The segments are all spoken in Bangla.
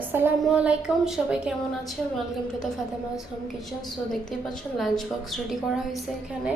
আসসালামু আলাইকুম, সবাই কেমন আছেন? Welcome to the Fatema's home kitchen so দেখতেই পাচ্ছেন লাঞ্চ বক্স রেডি করা হয়েছে এখানে।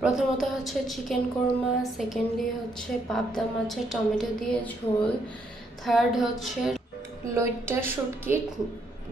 প্রথমত হচ্ছে চিকেন কোরমা সেকেন্ডলি হচ্ছে পাবদা মাছের টমেটো দিয়ে ঝোল। থার্ড হচ্ছে লইট্টা শুটকি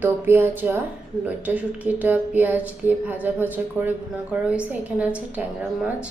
দো পেঁয়াজা লইট্টা শুটকিটা পেঁয়াজ দিয়ে ভাজা ভাজা করে ভুনা করা হয়েছে। এখানে আছে ট্যাংরা মাছ,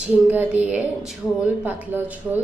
ঝিঙ্গা দিয়ে ঝোল, পাতলা ঝোল।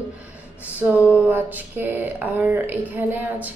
সো আজকে আর এখানে আছে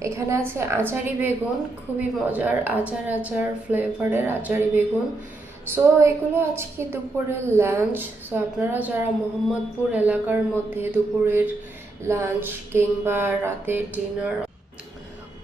এখানে আছে আচারি বেগুন, খুবই মজার আচার আচার, ফ্লেভারের আচারি বেগুন। সো এগুলো আজকে দুপুরের লাঞ্চ সো আপনারা যারা মোহাম্মদপুর এলাকার মধ্যে দুপুরের লাঞ্চ কিংবা রাতের ডিনার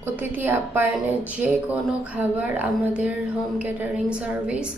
অতিথি আপ্যায়নের যে কোনো খাবার আমাদের হোম ক্যাটারিং সার্ভিস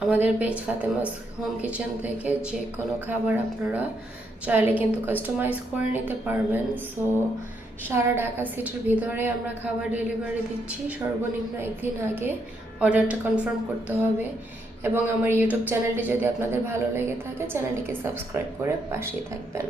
আমাদের পেজ ফাতেমাস হোম কিচেন থেকে যে কোনো খাবার আপনারা চাইলে কিন্তু কাস্টমাইজ করে নিতে পারবেন। সো সারা ঢাকা সিটির ভিতরে আমরা খাবার ডেলিভারি দিচ্ছি। সর্বনিম্ন একদিন আগে অর্ডারটা কনফার্ম করতে হবে এবং আমার ইউটিউব চ্যানেলটি যদি আপনাদের ভালো লেগে থাকে, চ্যানেলটিকে সাবস্ক্রাইব করে পাশেই থাকবেন।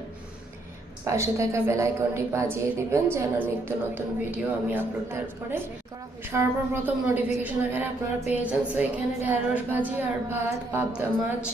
পাশে থাকা বেল আইকনটি বাজিয়ে দিবেন যেন নিত্য নতুন ভিডিও আমি আপলোড দেওয়ার পরে সর্বপ্রথম নোটিফিকেশন আকারে আপনারা পেয়ে যান। সো এখানে ঢেঁড়স ভাজি আর ভাত, পাবদা মাছ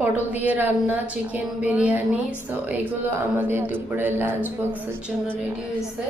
পটল দিয়ে রান্না চিকেন বিরিয়ানি তো এইগুলো আমাদের দুপুরের লাঞ্চ বক্সের জন্য রেডি হয়েছে।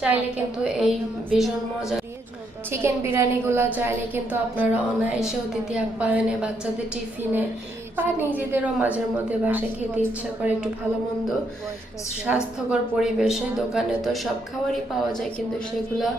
চাইলে কিন্তু এই ভীষণ মজা চিকেন বিরিয়ানিগুলো চাইলে কিন্তু আপনারা অনায়াসে অতিথি আপ্যায়নে বাচ্চাদের টিফিনে বা নিজেদেরও মাঝের মধ্যে বাসায় খেতে ইচ্ছা করে একটু ভালো মন্দ, স্বাস্থ্যকর পরিবেশে দোকানে তো সব খাবারই পাওয়া যায়, কিন্তু সেগুলা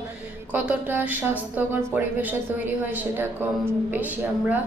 কতটা স্বাস্থ্যকর পরিবেশে তৈরি হয় সেটা কম বেশি আমরা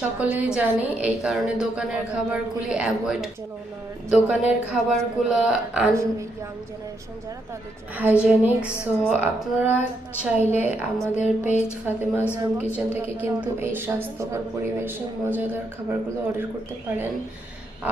সকলেই জানি। এই কারণে দোকানের খাবারগুলি অ্যাভয়েড দোকানের খাবারগুলো আন হাইজেনিক সো আপনারা চাইলে আমাদের পেজ ফাতেমা হোম কিচেন থেকে কিন্তু এই স্বাস্থ্যকর পরিবেশে মজাদার খাবারগুলো অর্ডার করতে পারেন।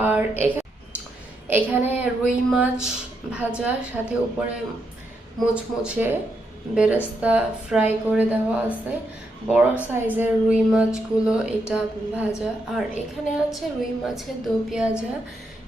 আর এখানে রুই মাছ ভাজা, সাথে উপরে মুচমুচে বেরেস্তা ফ্রাই করে দেওয়া আছে। বড় সাইজের রুই মাছগুলো এটা ভাজা। আর এখানে আছে রুই মাছের দো পেঁয়াজা।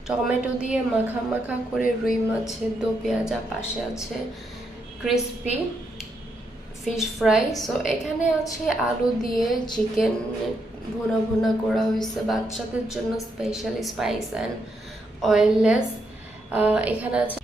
টমেটো দিয়ে মাখা মাখা করে রুই মাছের দো পেঁয়াজা পাশে আছে ক্রিসপি ফিশ ফ্রাই। সো এখানে আছে আলু দিয়ে চিকেন ভুনা ভুনা করা হয়েছে। বাচ্চাদের জন্য স্পেশালি স্পাইস অ্যান্ড অয়েললেস এখানে আছে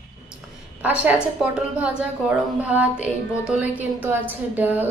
পাশে আছে পটল ভাজা, গরম ভাত। এই বোতলে কিন্তু আছে ডাল।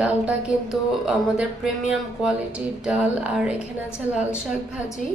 ডালটা কিন্তু আমাদের প্রিমিয়াম কোয়ালিটির ডাল। আর এখানে আছে লাল শাক ভাজি।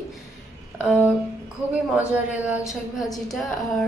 খুবই মজার এই লাল শাক ভাজিটা। আর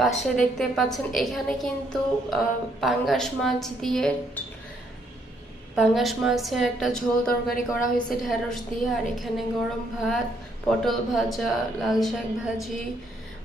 পাশে দেখতে পাচ্ছেন, এখানে কিন্তু পাঙ্গাস মাছ দিয়ে পাঙ্গাস মাছের একটা ঝোল তরকারি করা হয়েছে ঢেঁড়স দিয়ে, আর এখানে গরম ভাত, পটল ভাজা, লাল শাক ভাজি,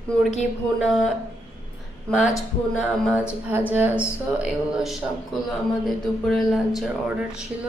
মুরগি ভোনা, মাছ ভুনা, মাছ ভাজা। সো এগুলো সবগুলো আমাদের দুপুরে লাঞ্চের অর্ডার ছিল।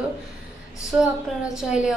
সো আপনারা চাইলে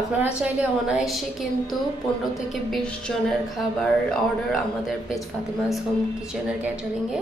আপনারা চাইলে অনায়াসে কিন্তু পনেরো থেকে বিশ জনের খাবার অর্ডার আমাদের পেজ ফাতেমাস হোম কিচেনের ক্যাটারিংয়ে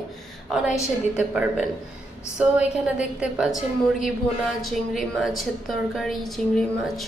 অনায়াসে দিতে পারবেন। সো এখানে দেখতে পাচ্ছেন মুরগি, ভোনা, চিংড়ি মাছের তরকারি, চিংড়ি মাছ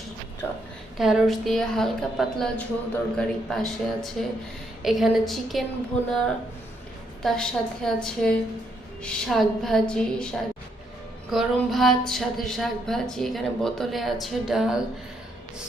ঢ্যাঁড়স দিয়ে হালকা পাতলা ঝোল তরকারি পাশে আছে। এখানে চিকেন ভোনা, তার সাথে আছে শাক ভাজি, শাক, গরম ভাত, সাথে শাক ভাজি। এখানে বোতলে আছে ডাল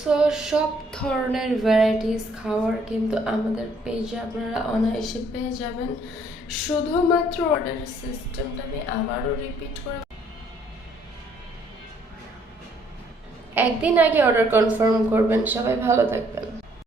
সো সব ধরনের ভ্যারাইটিস খাওয়ার কিন্তু আমাদের পেজে আপনারা অনায়াসে পেয়ে যাবেন। শুধুমাত্র অর্ডার সিস্টেমটা আমি আবারও রিপিট করে একদিন আগে অর্ডার কনফার্ম করবেন। সবাই ভালো থাকবেন।